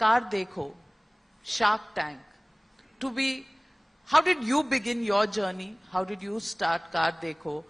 CarDekho shark tank to be how did you begin your journey how did you start CarDekho?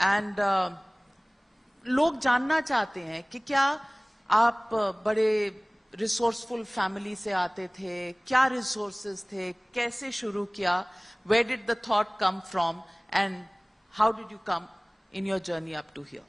And लोग जानना चाहते हैं कि क्या आप बड़े रिसोर्सफुल फैमिली से आते थे, क्या रिसोर्सेज थे, कैसे शुरू किया where did the thought come from and how did you come in your journey up to here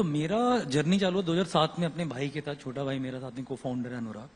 तो मेरा जर्नी चालू 2007 में अपने भाई के साथ, छोटा भाई मेरा साथ में को फाउंडर है अनुराग।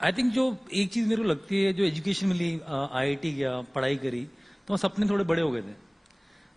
आई थिंक जो एक चीज़ मेरे को लगती है, जो एजुकेशन मिली आईआईटी गया, पढ़ाई करी तो सपने थोड़े बड़े हो गए थे।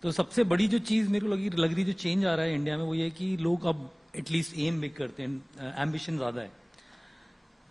तो सबसे बड़ी जो चीज़ मेरे को लगी, लग रही जो चेंज आ रहा है इंडिया में, वो ये कि लोग अब एटलीस्ट एम बिग करते हैं एम्बिशन ज़्यादा है।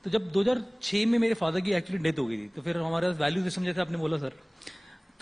तो जब 2006 में मेरे फादर की एक्चुअली डेथ हो गई थी तो फिर हमारा वैल्यू सिस्टम जैसे आपने बोला सर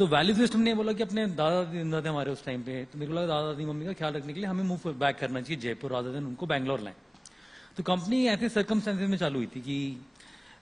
तो वैल्यू सिस्टम ने बोला कि अपने दादा दादी थे हमारे उस टाइम पे तो मेरे को लगा दादा दादी, मम्मी का ख्याल रखने के लिए हमें मूव बैक करना चाहिए जयपुर राधा दिन उनको बैंगलोर लाए। तो कंपनी ऐसे सर्कमस्टेंसेज में चालू हुई थी कि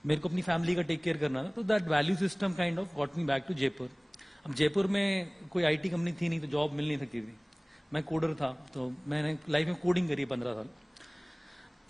मेरे को अपनी फैमिली का टेक केयर करना था। तो that value system kind of got me back to Jaipur. अब जयपुर में कोई आईटी कंपनी थी नहीं तो जॉब मिल नहीं सकती थी। मैं कोडर था तो मैंने लाइफ में कोडिंग करी पंद्रह साल।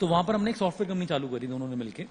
तो वहाँ पर हमने एक सॉफ्टवेयर कंपनी चालू करी दोनों ने मिलकर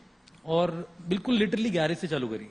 और बिल्कुल लिटरली गैरेज से चालू करी।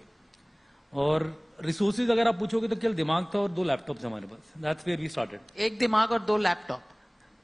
और रिसोर्सेज अगर आप पूछोगे तो केवल दिमाग था और दो लैपटॉप हमारे पास। दैट्स वेयर वी स्टार्टेड एक दिमाग और दो लैपटॉप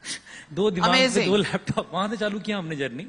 दो दिमाग से दो लैपटॉप वहाँ से चालू किया हमने जर्नी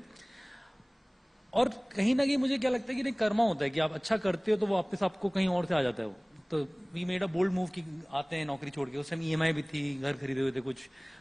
और कहीं ना कहीं मुझे क्या लगता है कि नहीं कर्मा होता है कि आप अच्छा करते हो तो वो वापस आपको कहीं और से आ जाता है वो। तो we made a bold move कि आते हैं नौकरी छोड़ के। उस टाइम ई भी थी घर खरीदे हुए थे कुछ।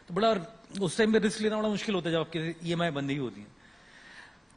तो बड़ा उस टाइम पे रिस्क लेना बड़ा मुश्किल होता है जब आपकी ई एम बंदी होती है।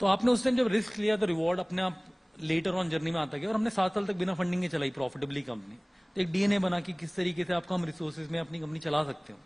तो आपने उस टाइम जब रिस्क लिया तो रिवॉर्ड अपने आप लेटर ऑन जर्नी में आता गया और हमने सात साल तक बिना फंडिंग के चलाई प्रॉफिटेबली कंपनी तो एक डीएनए बना कि किस तरीके से आप कम रिसोर्सेज में अपनी कंपनी चला सकते हो।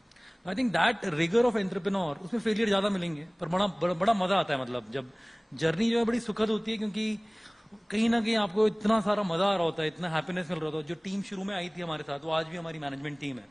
I think that rigour of entrepreneur उसमें फेलियर ज़्यादा मिलेंगे पर बड़ा बड़ा, बड़ा मज़ा आता है मतलब जब जर्नी जो है बड़ी सुखद होती है क्योंकि कहीं ना कहीं आपको इतना सारा मज़ा आ रहा होता है इतना हैप्पीनेस मिल रहा होता जो टीम शुरू में आई थी हमारे साथ वो आज भी हमारी मैनेजमेंट टीम है।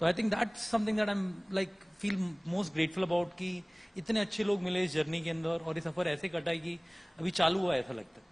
तो I think that something that I am like feel most grateful about कि इतने अच्छे लोग मिले इस जर्नी के अंदर और ये सफ़र ऐसे कटा है कि अभी चालू हुआ ऐसा लगता है।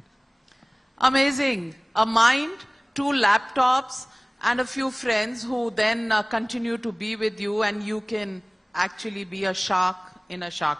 Amazing. A mind, two laptops, and a few friends who then uh, continue to be with you and you can actually be a shark in a shark.